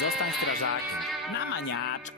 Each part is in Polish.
Zostań strażakiem. Na maniaczku.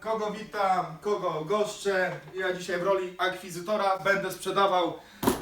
Kogo witam, kogo goszczę. Ja dzisiaj w roli akwizytora będę sprzedawał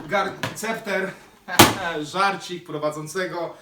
garcepter, żarcik prowadzącego.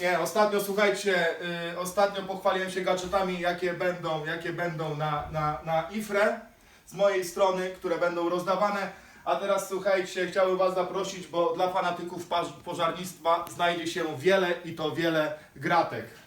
Nie, ostatnio słuchajcie, y, ostatnio pochwaliłem się gadżetami, jakie będą, jakie będą na, na, na IFRE z mojej strony, które będą rozdawane. A teraz słuchajcie, chciałbym Was zaprosić, bo dla fanatyków pożarnictwa znajdzie się wiele i to wiele gratek.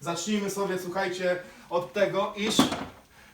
Zacznijmy sobie, słuchajcie, od tego, iż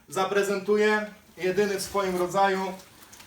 zaprezentuję jedyny w swoim rodzaju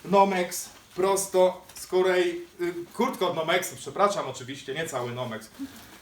Nomex prosto z Korei, y, kurtkę od Nomexu, przepraszam oczywiście, nie cały Nomex,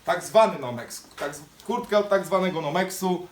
tak zwany Nomex, tak, kurtkę od tak zwanego Nomexu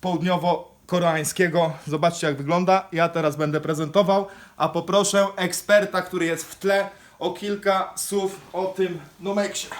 południowo-koreańskiego, zobaczcie jak wygląda, ja teraz będę prezentował, a poproszę eksperta, który jest w tle o kilka słów o tym Nomexie.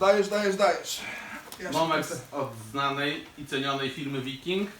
Dajesz, dajesz, dajesz. Tutaj- od znanej i cenionej firmy Viking,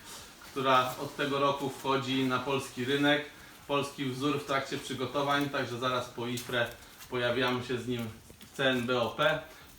która od tego roku wchodzi na polski rynek. Polski wzór w trakcie przygotowań, także zaraz po IFRE pojawiamy się z nim w CNBOP.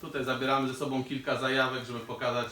Tutaj zabieramy ze sobą kilka zajawek, żeby pokazać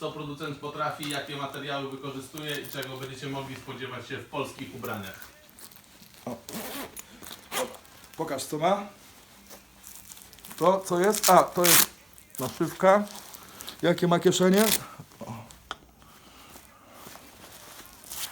co producent potrafi, jakie materiały wykorzystuje i czego będziecie mogli spodziewać się w polskich ubraniach. Pokaż co ma. To co jest? A, to jest naszywka. Jakie ma kieszenie?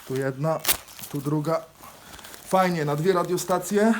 Tu jedna, tu druga. Fajnie, na dwie radiostacje.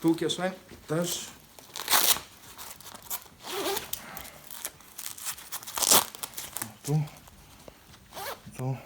Tu kieszeń też. Tu. Tu.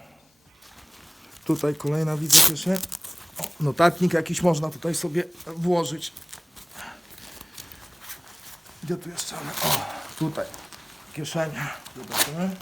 Tutaj kolejna widzę kieszeń. Notatnik jakiś można tutaj sobie włożyć. Gdzie tu jeszcze one? O, tutaj. Kieszenie. Zobaczymy.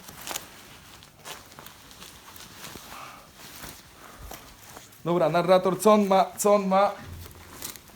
Dobra, narrator, co on ma, co on ma,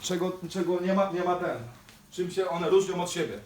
czego, czego nie ma, nie ma ten. Czym się one różnią od siebie?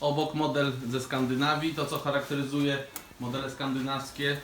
Obok model ze Skandynawii, to co charakteryzuje modele skandynawskie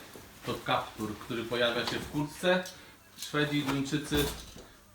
to kaptur, który pojawia się w kurtce. Szwedzi i Duńczycy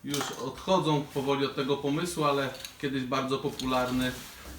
już odchodzą powoli od tego pomysłu, ale kiedyś bardzo popularny.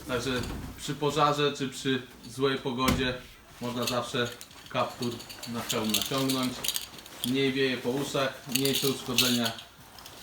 Także przy pożarze czy przy złej pogodzie można zawsze kaptur na hełm naciągnąć. Mniej wieje po uszach, mniejsze uszkodzenia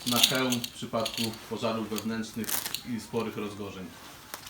na hełm w przypadku pożarów wewnętrznych i sporych rozgorzeń.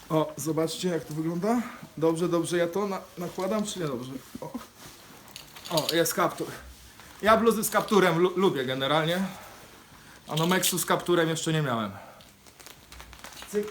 O, zobaczcie jak to wygląda. Dobrze, dobrze, ja to na, nakładam, czy nie dobrze? O, o jest kaptur. Ja bluzy z kapturem lu lubię generalnie. A Nomexu z kapturem jeszcze nie miałem. Cyk.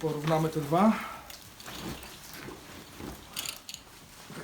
Porównamy te dwa.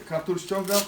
Kaptur ściągam.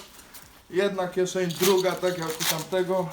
Jedna kieszeń, druga tak jak u tamtego.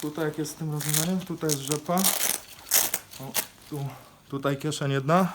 Tutaj jak jest z tym rozwiązaniem, tutaj jest rzepa. O, tu, tutaj kieszeń jedna.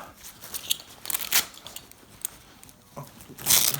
O, tu troszkę.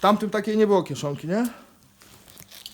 W tamtym takiej nie było kieszonki, nie?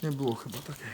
Nie było chyba takiej.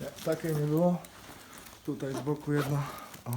Nie, takiej nie było. Tutaj z boku jedna. O.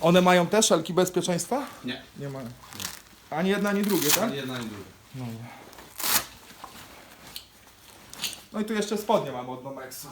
One mają też szelki bezpieczeństwa? Nie, Nie mają. Ani jedna, ani drugie, tak? ani jedna, ani druga. Dobra. No i tu jeszcze spodnie mam od Nomexu.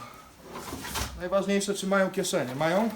Najważniejsze, czy mają kieszenie. Mają?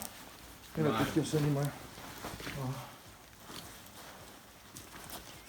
Ile Mają. tych kieszeni mają? O.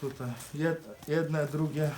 Tutaj jed, jedne, drugie,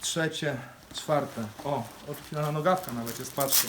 trzecie, czwarte. O, odpinana nogawka nawet jest, patrzcie.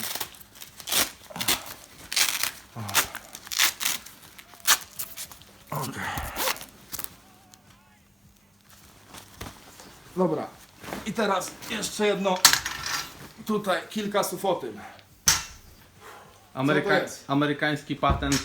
O. Okej. Dobra. I teraz jeszcze jedno. Tutaj kilka słów o tym. Ameryka amerykański patent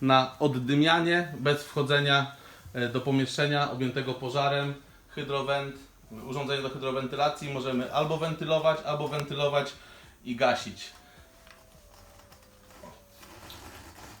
na oddymianie bez wchodzenia do pomieszczenia objętego pożarem. Hydrowent, urządzenie do hydrowentylacji możemy albo wentylować, albo wentylować i gasić.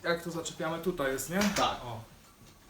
Jak to zaczepiamy? Tutaj jest, nie? Tak, o.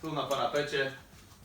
Tu na parapecie.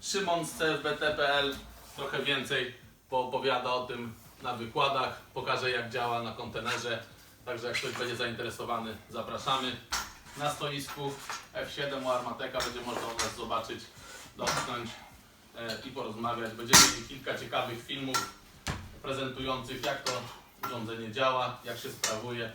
Szymon z CFBT.pl trochę więcej poopowiada o tym na wykładach, pokaże jak działa na kontenerze. Także jak ktoś będzie zainteresowany, zapraszamy. Na stoisku F7 u Armateka będzie można u nas zobaczyć, dotknąć e, i porozmawiać. Będziemy mieli kilka ciekawych filmów prezentujących jak to urządzenie działa, jak się sprawuje.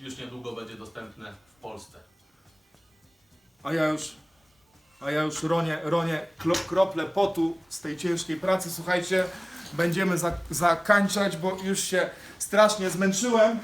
już niedługo będzie dostępne w Polsce. A ja już, a ja już ronię, ronię krople potu z tej ciężkiej pracy. Słuchajcie, będziemy za, zakończać, bo już się strasznie zmęczyłem.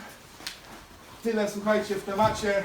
Tyle, słuchajcie, w temacie.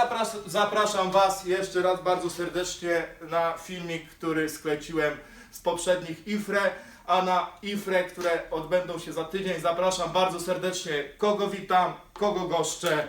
Zapras zapraszam Was jeszcze raz bardzo serdecznie na filmik, który skleciłem z poprzednich IFRE, a na IFRE, które odbędą się za tydzień, zapraszam bardzo serdecznie kogo witam, kogo goszczę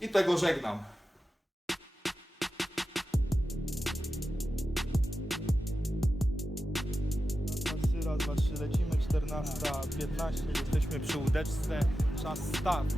i tego żegnam. Raz, dwa, trzy, lecimy, 14.15, jesteśmy przy łódeczce, czas start.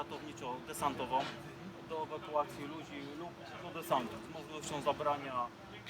Ratowniczo-desantową do ewakuacji ludzi lub do desantu z możliwością zabrania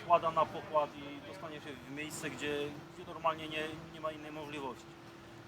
kłada na pokład i dostanie się w miejsce, gdzie, gdzie normalnie nie, nie ma innej możliwości.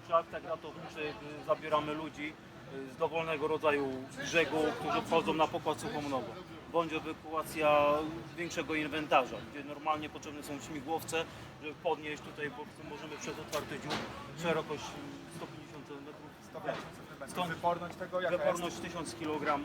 Przy aktach ratowniczych y, zabieramy ludzi y, z dowolnego rodzaju brzegu, którzy wchodzą na pokład suchą nogą. Bądź ewakuacja większego inwentarza, gdzie normalnie potrzebne są śmigłowce, żeby podnieść tutaj, bo możemy przez otwarty dziób szerokość y, 150 cm. Skąd? Wyporność tego jaka Wyporność 1000 kg,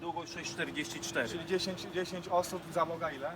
długość 6,44. jest? Czyli 10, 10 osób, załoga ile?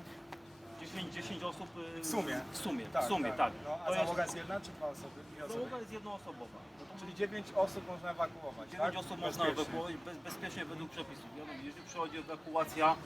10, 10 osób y, W sumie? W sumie, w sumie tak. No, a To jest, załoga jest jedna czy dwa osoby? Dwie osoby. załoga jest jednoosobowa. Czyli 9 osób można ewakuować, 9 tak? osób można Bezpiecznie. ewakuować bez, bezpiecznie według przepisów. Wiadomo, jeżeli przychodzi ewakuacja,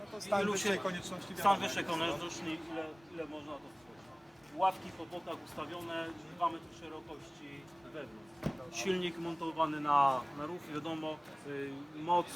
No to stan ilu wyższej się- konieczności stan wiadomo, wyższej jak jest, no. konieczności, ile, ile można to. Ławki po bokach ustawione, 2 metry szerokości wewnątrz. Silnik montowany na, na rów, wiadomo, y, moc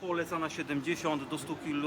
polecana 70 do 100 kg,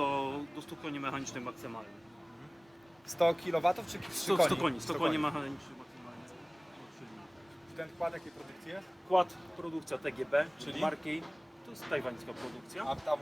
do 100 koni mechanicznych maksymalnie. 100 kW czy 100, 100 koni, 100 koni mechanicznych maksymalnie. od silnika. Ten kład jakiej produkcji jest? Kład produkcja TGB, Czyli? czyli marki, to jest tajwańska produkcja. A ta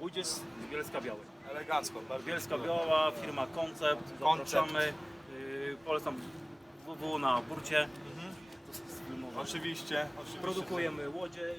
łódź? Jest z Bielska Białej. Elegancko, bardzo Bielska Biała, firma Koncept. zapraszamy. Polecam www na burcie. To jest filmowe. Oczywiście, oczywiście. Produkujemy łodzie.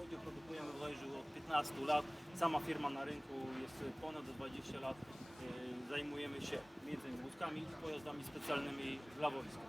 Łodzie produkujemy bodajże od 15 lat. Sama firma na rynku jest ponad 20 lat. Yy, Zajmujemy się między innymi łódkami i pojazdami specjalnymi dla wojska.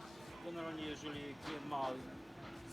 Generalnie jeżeli klient ma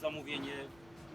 zamówienie,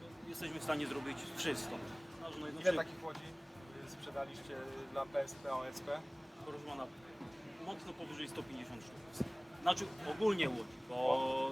no, jesteśmy w stanie zrobić wszystko. Nasz Ile takich łodzi y, sprzedaliście dla PSP, OSP? proszę pana, mocno powyżej 150 sztuk. Znaczy ogólnie łódź, bo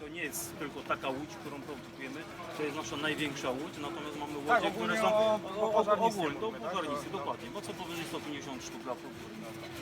to nie jest tylko taka łódź, którą produkujemy, to jest nasza największa łódź, natomiast mamy łodzie, Tak, które ogólnie są o- o pożarnictwie ogólnie, do mówimy, tak? pożarnictwie, No, no. dokładnie, mocno powyżej 150 sztuk dla.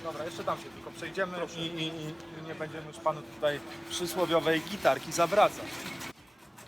Dobra, jeszcze tam się tylko przejdziemy i, i, i nie będziemy już panu tutaj przysłowiowej gitarki zawracać.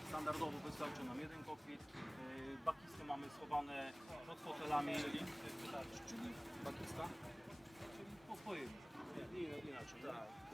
Standardowo wystarczy nam jeden kokpit, yy, bakisty mamy schowane pod fotelami, czyli, czyli Bakista? po. Nie, nie, inaczej.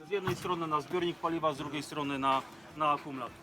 Z jednej strony na zbiornik paliwa, z drugiej strony na, na akumulator.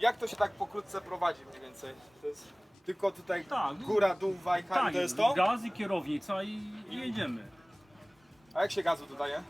Jak to się tak pokrótce prowadzi mniej więcej? To jest tylko tutaj Tak. góra, dół, wajka i to jest to? gaz i kierownica i, i jedziemy. A jak się gazu dodaje?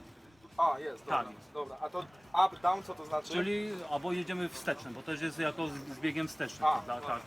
A, jest, dobra. Tak dobra. A to up, down co to znaczy? Czyli albo jedziemy wstecznym, bo też jest jako z, z biegiem wstecznym. A, tak, no. tak.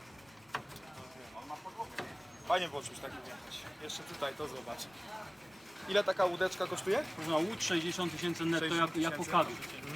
Fajnie było czymś takim jechać. Jeszcze tutaj to zobacz. Ile taka łódeczka kosztuje? Można łódź 60 tysięcy netto 60 jak, jako kadr.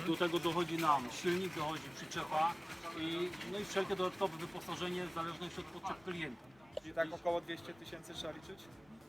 Do tego dochodzi nam silnik, dochodzi przyczepa i, no i wszelkie dodatkowe wyposażenie w zależności od potrzeb klienta. Czyli tak około 200 tysięcy trzeba liczyć?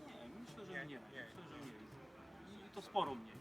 Nie, myślę, że Nie, nie. nie. Myślę, że nie. I to sporo mniej.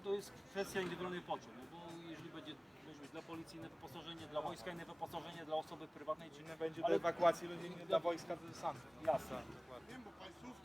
I to jest kwestia indywidualnej potrzeb, no bo jeżeli będzie może być dla policji inne wyposażenie, dla wojska inne wyposażenie, dla osoby prywatnej czy Inne będzie do Ale- ewakuacji ludzi, inne dla wojska do desantu. Jasne.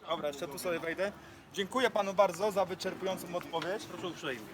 Dobra, jeszcze tu sobie wejdę. Dziękuję panu bardzo za wyczerpującą odpowiedź. Proszę uprzejmie.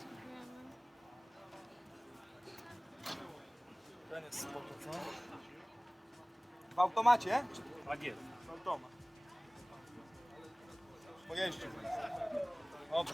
Ten jest spoko, co? W automacie? Tak jest. W automat. Pojeździł. Dobra.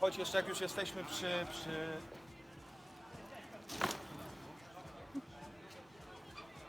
Chodź jeszcze jak już jesteśmy przy... przy...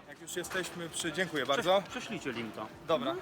Jak już jesteśmy przy... Dziękuję bardzo. Prześlijcie linka. Dobra.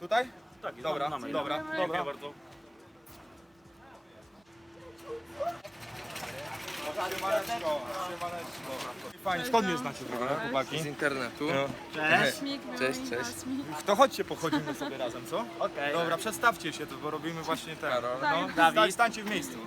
Tutaj? Tak, jest Dobra, dobra, Dziękuję dobra. bardzo. Siemaneczko, siemaneczko. Fajnie, skąd mnie znacie w ogóle, chłopaki? Z internetu. No. Cześć. Cześć, cześć. To chodźcie pochodzimy sobie razem, co? Okej. Dobra, przedstawcie się, to bo robimy właśnie ten. Karol. No, Dawid. Stań, stańcie w miejscu.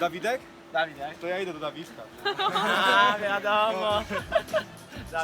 Dawidek? Dawid, jak? To ja idę do Dawidka. A, wiadomo.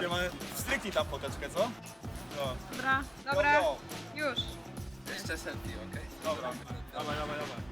Siema, stryknij tam foteczkę, co? No. Dobra, dobra, No, już. Jeszcze selfie, okej? no. Dobra. Dawaj, dawaj, dawaj.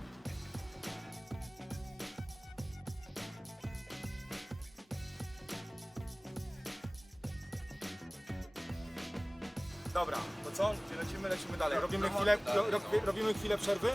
Dobra, to co? Gdzie lecimy? Lecimy dalej. Robimy chwilę, ro, ro, robimy chwilę przerwy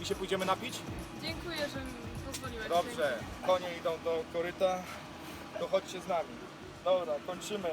i się pójdziemy napić? Dziękuję, że mi pozwoliłeś. Dobrze, konie idą do koryta, to chodźcie z nami. Dobra, kończymy.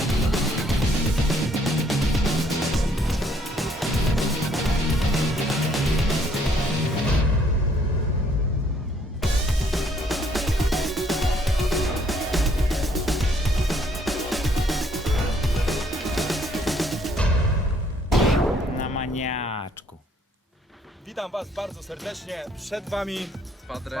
Witam Was bardzo serdecznie. Przed Wami Padre.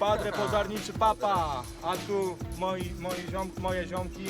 Padre Pożarniczy Papa, a tu moi, moi ziom, moje ziomki.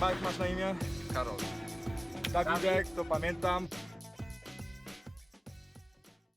Jak masz na imię? Karol. Dawidek, to pamiętam.